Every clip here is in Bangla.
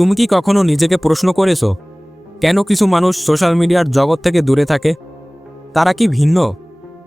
তুমি কি কখনো নিজেকে প্রশ্ন করেছ? কেন কিছু মানুষ সোশ্যাল মিডিয়ার জগৎ থেকে দূরে থাকে? তারা কি ভিন্ন?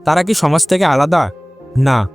তারা কি সমাজ থেকে আলাদা? না।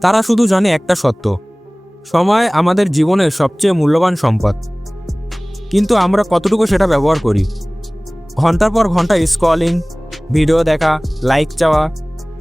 তারা শুধু জানে একটা সত্য। সময় আমাদের জীবনের সবচেয়ে মূল্যবান সম্পদ। কিন্তু আমরা কতটুকু সেটা ব্যবহার করি? ঘণ্টার পর ঘণ্টা স্ক্রলিং ভিডিও দেখা লাইক চাওয়া,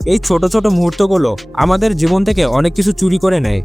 এই ছোট ছোট মুহূর্তগুলো আমাদের জীবন থেকে অনেক কিছু চুরি করে নেয়।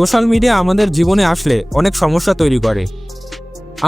সোশ্যাল মিডিয়া আমাদের জীবনে আসলে অনেক সমস্যা তৈরি করে।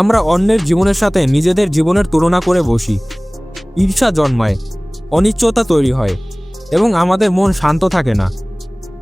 আমরা অন্যের জীবনের সাথে নিজেদের জীবনের তুলনা করে বসি। ঈর্ষা জন্মায় অনিশ্চয়তা তৈরি হয়, এবং আমাদের মন শান্ত থাকে না।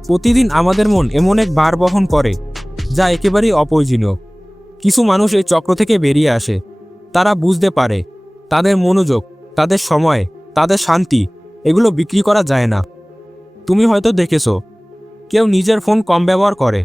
প্রতিদিন আমাদের মন এমন এক বার বহন করে, যা একেবারেই অপ্রয়োজনীয়। কিছু মানুষ এই চক্র থেকে বেরিয়ে আসে। তারা বুঝতে পারে, তাদের মনোযোগ, তাদের সময়, তাদের শান্তি, এগুলো বিক্রি করা যায় না। তুমি হয়তো দেখেছ, কেউ নিজের ফোন কম ব্যবহার করে।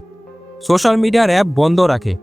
সোশ্যাল মিডিয়ার অ্যাপ বন্ধ রাখে।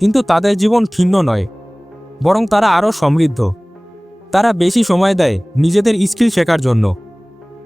কিন্তু তাদের জীবন ক্ষীণ নয়, বরং তারা আরও সমৃদ্ধ। তারা বেশি সময় দেয় নিজেদের স্কিল শেখার জন্য,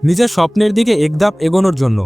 নিজের স্বপ্নের দিকে একধাপ এগোনোর জন্য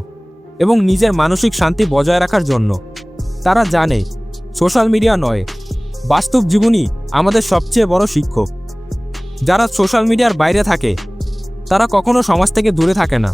এবং নিজের মানসিক শান্তি বজায় রাখার জন্য। তারা জানে, সোশ্যাল মিডিয়া নয়, বাস্তব জীবনই আমাদের সবচেয়ে বড় শিক্ষক। যারা সোশ্যাল মিডিয়ার বাইরে থাকে, তারা কখনো সমাজ থেকে দূরে থাকে না,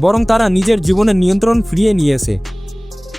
বরং তারা নিজের জীবনের নিয়ন্ত্রণ ফিরিয়ে নিয়েছে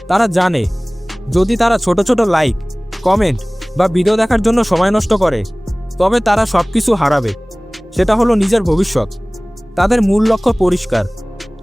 তারা জানে। যদি তারা ছোট ছোট লাইক কমেন্ট বা ভিডিও দেখার জন্য সময় নষ্ট করে, তবে তারা সব কিছু হারাবে। সেটা হলো নিজের ভবিষ্যৎ। তাদের মূল লক্ষ্য পরিষ্কার।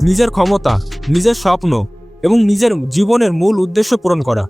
নিজের ক্ষমতা, নিজের স্বপ্ন এবং নিজের জীবনের মূল উদ্দেশ্য পূরণ করা।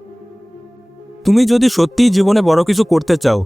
তুমি যদি সত্যিই জীবনে বড় কিছু করতে চাও,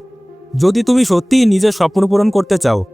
যদি তুমি সত্যিই নিজের স্বপ্ন পূরণ করতে চাও,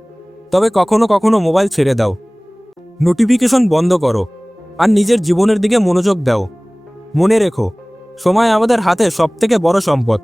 তবে কখনো কখনো মোবাইল ছেড়ে দাও। নোটিফিকেশন বন্ধ করো। আর নিজের জীবনের দিকে মনোযোগ দাও। মনে রেখো, সময় আমাদের হাতে সবথেকে বড় সম্পদ।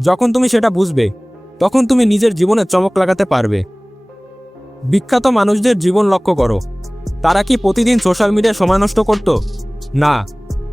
যখন তুমি সেটা বুঝবে, তখন তুমি নিজের জীবনে চমক লাগাতে পারবে। বিখ্যাত মানুষদের জীবন লক্ষ্য করো। তারা কি প্রতিদিন সোশ্যাল মিডিয়ায় সময় নষ্ট করত? না,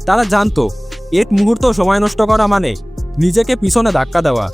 তারা জানতো, এক মুহূর্ত সময় নষ্ট করা মানে নিজেকে পিছনে ধাক্কা দেওয়া।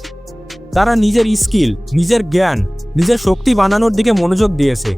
তারা নিজের স্কিল নিজের জ্ঞান, নিজের শক্তি বানানোর দিকে মনোযোগ দিয়েছে।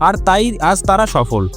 আর তাই আজ তারা সফল।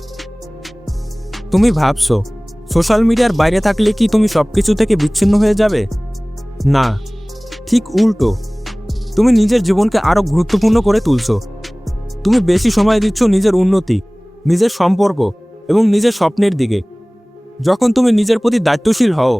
তুমি ভাবছ সোশ্যাল মিডিয়ার বাইরে থাকলে কি তুমি সব কিছু থেকে বিচ্ছিন্ন হয়ে যাবে? না, ঠিক উল্টো। তুমি নিজের জীবনকে আরও গুরুত্বপূর্ণ করে তুলছো। তুমি বেশি সময় দিচ্ছ নিজের উন্নতি, নিজের সম্পর্ক এবং নিজের স্বপ্নের দিকে। যখন তুমি নিজের প্রতি দায়িত্বশীল হও,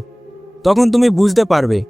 তখন তুমি বুঝতে পারবে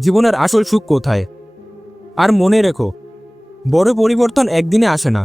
জীবনের আসল সুখ কোথায়। আর মনে রেখো, বড় পরিবর্তন একদিনে আসে না।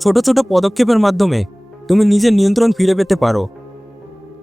ছোট ছোট পদক্ষেপের মাধ্যমে তুমি নিজের নিয়ন্ত্রণ ফিরে পেতে পারো।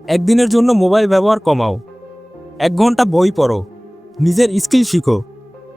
একদিনের জন্য মোবাইল ব্যবহার কমাও। এক ঘণ্টা বই পড়ো। নিজের স্কিল শিখো।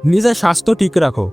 নিজের স্বাস্থ্য ঠিক রাখো।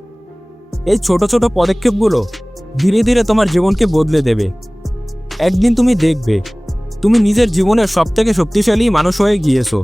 এই ছোট ছোট পদক্ষেপগুলো ধীরে ধীরে তোমার জীবনকে বদলে দেবে। একদিন তুমি দেখবে, তুমি নিজের জীবনের সবথেকে শক্তিশালী মানুষ হয়ে গিয়েছো।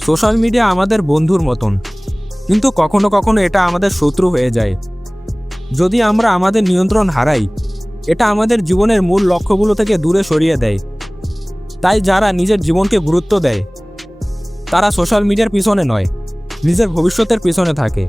সোশ্যাল মিডিয়া আমাদের বন্ধুর মতন, কিন্তু কখনো কখনো এটা আমাদের শত্রু হয়ে যায়। যদি আমরা আমাদের নিয়ন্ত্রণ হারাই, এটা আমাদের জীবনের মূল লক্ষ্যগুলো থেকে দূরে সরিয়ে দেয়। তাই যারা নিজের জীবনকে গুরুত্ব দেয়, তারা সোশ্যাল মিডিয়ার পিছনে নয়, নিজের ভবিষ্যতের পিছনে থাকে।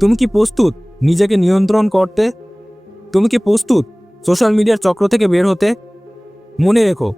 তুমি কি প্রস্তুত নিজেকে নিয়ন্ত্রণ করতে? তুমি কি প্রস্তুত সোশ্যাল মিডিয়ার চক্র থেকে বের হতে? মনে রেখো,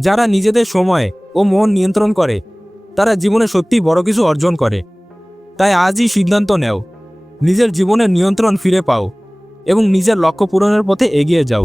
যারা নিজেদের সময় ও মন নিয়ন্ত্রণ করে, তারা জীবনে সত্যিই বড় কিছু অর্জন করে। তাই আজই সিদ্ধান্ত নেও, নিজের জীবনের নিয়ন্ত্রণ ফিরে পাও এবং নিজের লক্ষ্য পূরণের পথে এগিয়ে যাও।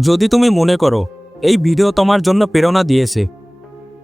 যদি তুমি মনে করো এই ভিডিও তোমার জন্য প্রেরণা দিয়েছে।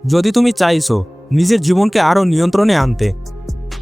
যদি তুমি চাইছো নিজের জীবনকে আরও নিয়ন্ত্রণে আনতে,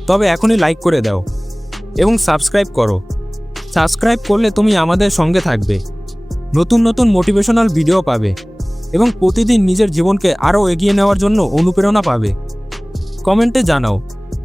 তবে এখনই লাইক করে দাও এবং সাবস্ক্রাইব করো। সাবস্ক্রাইব করলে তুমি আমাদের সঙ্গে থাকবে। নতুন নতুন মোটিভেশনাল ভিডিও পাবে এবং প্রতিদিন নিজের জীবনকে আরও এগিয়ে নেওয়ার জন্য অনুপ্রেরণা পাবে। কমেন্টে জানাও,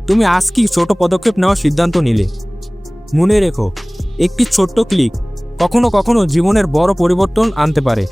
তুমি আজ কি ছোট পদক্ষেপ নেওয়ার সিদ্ধান্ত নিলে? মনে রেখো, একটি ছোট্ট ক্লিক কখনো কখনো জীবনের বড় পরিবর্তন আনতে পারে।